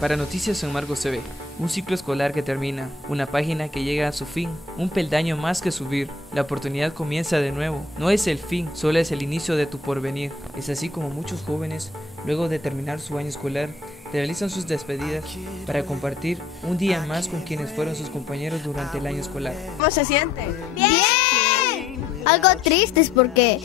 Para Noticias San Marcos TV, un ciclo escolar que termina, una página que llega a su fin, un peldaño más que subir, la oportunidad comienza de nuevo, no es el fin, solo es el inicio de tu porvenir. Es así como muchos jóvenes, luego de terminar su año escolar, realizan sus despedidas para compartir un día más con quienes fueron sus compañeros durante el año escolar. ¿Cómo se siente? ¡Bien! Algo triste es porque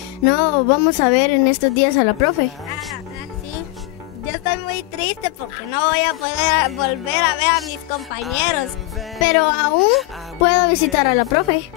no vamos a ver en estos días a la profe. Yo estoy muy triste porque no voy a poder volver a ver a mis compañeros. Pero aún puedo visitar a la profe.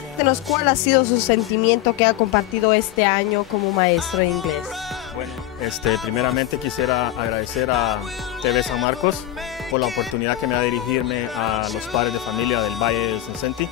Cuéntenos cuál ha sido su sentimiento que ha compartido este año como maestro de inglés. Bueno, este, primeramente quisiera agradecer a TV San Marcos por la oportunidad que me da de dirigirme a los padres de familia del Valle del Cincenti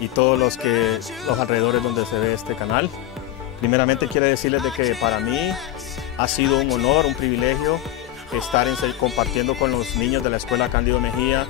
y todos los, que, los alrededores donde se ve este canal. Primeramente quiero decirles de que para mí ha sido un honor, un privilegio estar en, compartiendo con los niños de la Escuela Cándido Mejía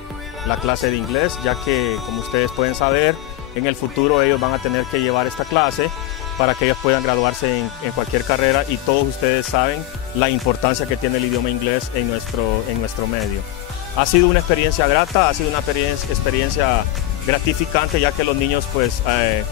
la clase de inglés, ya que como ustedes pueden saber, en el futuro ellos van a tener que llevar esta clase para que ellos puedan graduarse en, en, cualquier carrera y todos ustedes saben la importancia que tiene el idioma inglés en nuestro, en nuestro medio. Ha sido una experiencia grata, ha sido una experiencia, experiencia gratificante ya que los niños pues eh,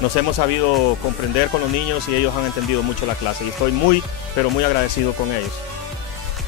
nos hemos sabido comprender con los niños y ellos han entendido mucho la clase y estoy muy pero muy agradecido con ellos.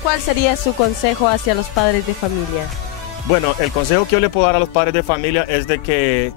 ¿Cuál sería su consejo hacia los padres de familia? Bueno, el consejo que yo le puedo dar a los padres de familia es de que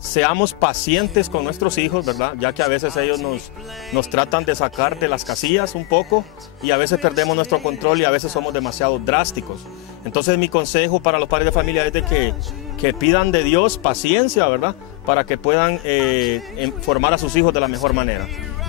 seamos pacientes con nuestros hijos, ¿verdad? Ya que a veces ellos nos, nos tratan de sacar de las casillas un poco y a veces perdemos nuestro control y a veces somos demasiado drásticos. Entonces mi consejo para los padres de familia es de que, que pidan de Dios paciencia, ¿verdad? Para que puedan eh, formar a sus hijos de la mejor manera.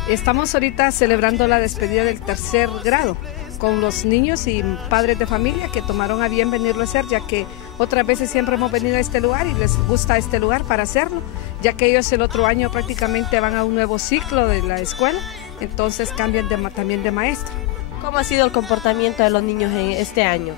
Estamos ahorita celebrando la despedida del tercer grado con los niños y padres de familia que tomaron a bien venirlo a hacer, ya que otras veces siempre hemos venido a este lugar y les gusta este lugar para hacerlo, ya que ellos el otro año prácticamente van a un nuevo ciclo de la escuela, entonces cambian de, también de maestro. ¿Cómo ha sido el comportamiento de los niños en este año?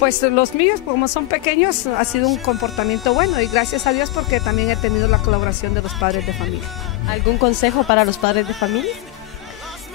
Pues los míos, como son pequeños, ha sido un comportamiento bueno y gracias a Dios porque también he tenido la colaboración de los padres de familia. ¿Algún consejo para los padres de familia?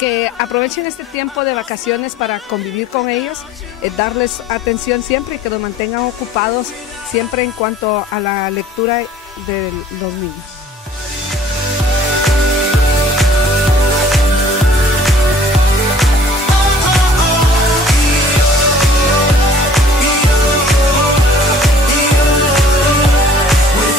que aprovechen este tiempo de vacaciones para convivir con ellos, eh, darles atención siempre y que los mantengan ocupados siempre en cuanto a la lectura de los niños.